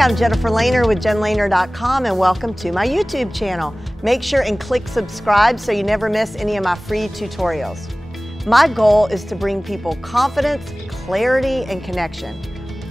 I'm Jennifer Lehner with jenlehner.com and welcome to my YouTube channel. Make sure and click subscribe so you never miss any of my free tutorials. My goal is to bring people confidence, clarity, and connection.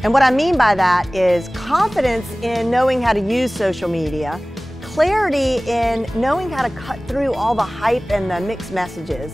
And what I mean by that is confidence in knowing how to use social media, clarity in knowing how to cut through all the hype and the mixed messages,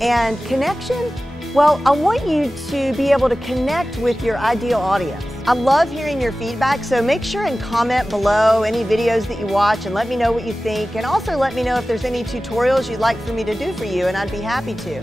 and connection, well, I want you to be able to connect with your ideal audience. I love hearing your feedback, so make sure and comment below any videos that you watch and let me know what you think. And also let me know if there's any tutorials you'd like for me to do for you, and I'd be happy to.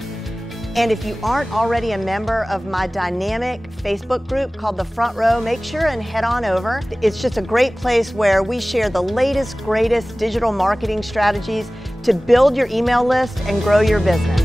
And if you aren't already a member of my dynamic Facebook group called The Front Row, make sure and head on over. It's just a great place where we share the latest, greatest digital marketing strategies to build your email list and grow your business.